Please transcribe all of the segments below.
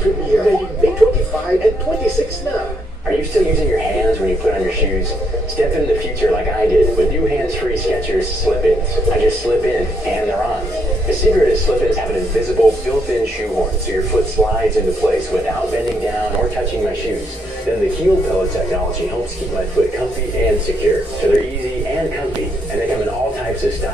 Premiere, May 25 and 26 now. Are you still using your hands when you put on your shoes? Step into the future like I did with new hands-free Skechers slip-ins. I just slip in and they're on. The secret is slip-ins have an invisible built-in shoe horn so your foot slides into place without bending down or touching my shoes. Then the heel pillow technology helps keep my foot comfy and secure. So they're easy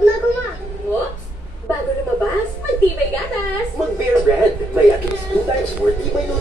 Pasok na. Whoops! Bago lumabas, magtibay gatas! Mag-Bear Brand. May at least 2 times more tibay nutrients.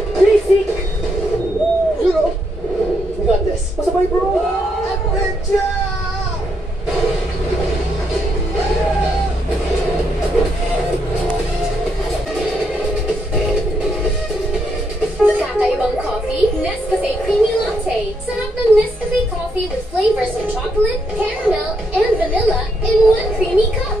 Nescafe coffee with flavors of chocolate, caramel, and vanilla in one creamy cup.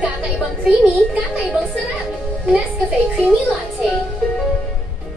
Kakaibang creamy, kakaibang sarap. Nescafe Creamy Latte.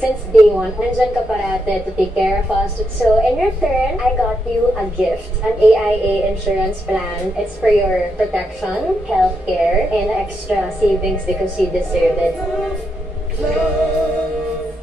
Since day one, nandyan ka parate to take care of us. So, in return, I got you a gift. An AIA insurance plan. It's for your protection, healthcare, and extra savings because you deserve it.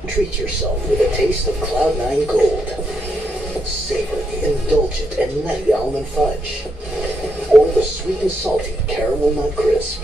Treat yourself with a taste of Cloud9 Gold. Savor the indulgent and nutty almond fudge. Or the sweet and salty caramel nut crisp.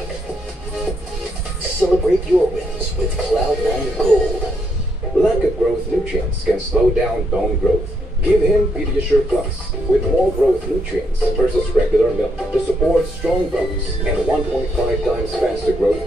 Celebrate your wins with Cloud9 Gold. Lack of growth nutrients can slow down bone growth. Give him Pediasure Plus with more growth nutrients versus regular milk to support strong bones and 1.5 times faster growth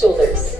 Shoulders.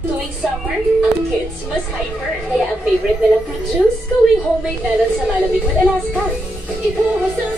Tuwing summer, ang kids mas hyper. Kaya ang favorite nilang fruit juice, gawing homemade melon sa malamig with Alaska. Ipuro sa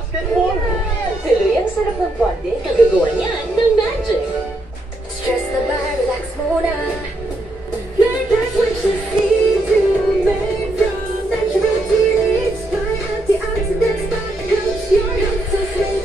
magbabasketball. Tuloy ang sarap ng bonding. Kagagawa niyan ng magic. Stress na ba? Relax muna. That's what you see to make from natural tears. My antioxidants that helps your health so sweet.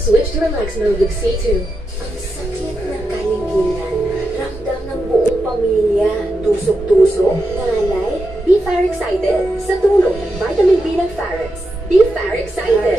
Switch to relax mode with C2. Ang sakit ng kalinginan. Ramdam ng buong pamilya. Tusok-tusok. Ngalay. Be far excited. Sa tulong, vitamin B ng Farex. Be far excited.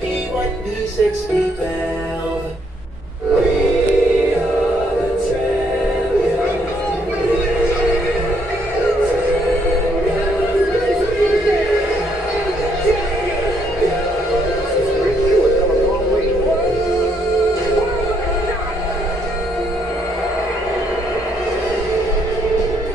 B1, B6, B12.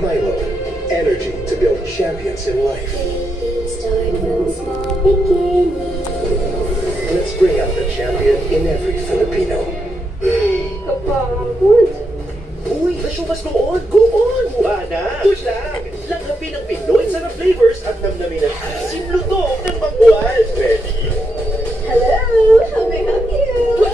Milo. Energy to build champions in life. Start from small beginning. Let's bring out the champion in every Filipino. Kapagod. Uy, the show must go on. Go on! Buha! Push!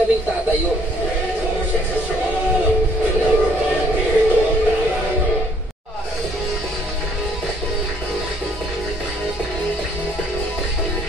Kaming tatayo.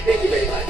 Thank you very much.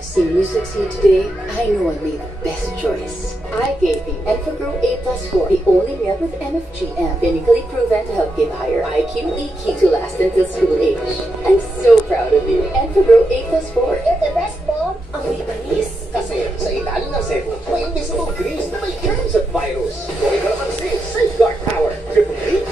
Seeing you succeed today, I know I made the best choice. I gave the EnfaGrow A Plus 4, the only milk with MFGM, clinically proven to help give higher IQ, EQ to last until school age. I'm so proud of you. EnfaGrow A Plus 4. You're the best, Mom. Amoy panis. Kasi sa ilalim ng sebo, may invisible grease na may germs at virus. May kalamansi, safeguard power, triple clean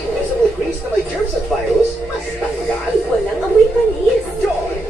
invisible grease na may germs at virus, mas tanggal. Walang amoy panis.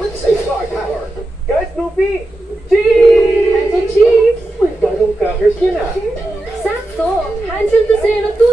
With safeguard power. Guys, Snoopy! Cheese! Hansel Cheese! May bagong crackers niya ah. na. Sakto! Hansel to Zero 2!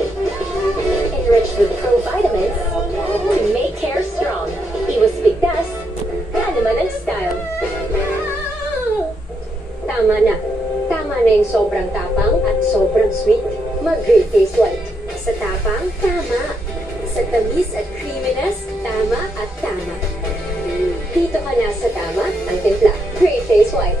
Dito ka na sa tama, ang timpla. Great taste white.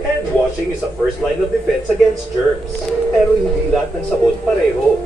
Hand washing is a first line of defense against germs. Pero hindi lahat ng sabon pareho.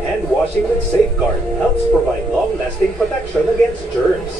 Hand washing with Safeguard helps provide long-lasting protection against germs.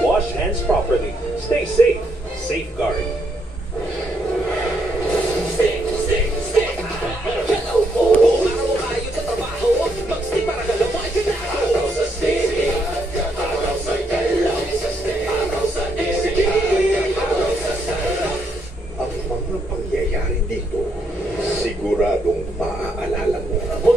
Wash hands properly. Stay safe.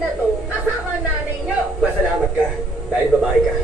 Na to kasama nanay nyo. Masalamat ka dahil babae ka.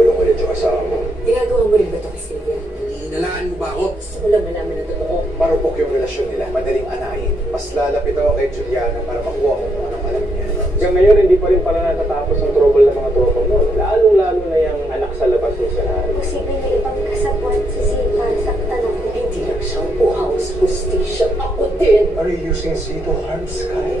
Lalapit ako kay Juliana para makuha ko kung anong alam niya. Hanggang ngayon, hindi pa rin pala natatapos ang trouble ng mga tropa mo. Lalong-lalo na yung anak sa labas ni Sanari. Posible na ibang kasabwat si Zay para saktan ako. Hindi lang siyang buhaws, hustisya. Ako din. Are you using Z to harm Sky?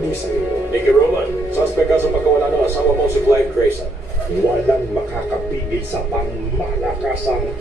Iyo. Nicky Roman, suspect ka sa pagkawala ng asawa mo si Clive Grayson. Walang makakapigil sa pangmalakasang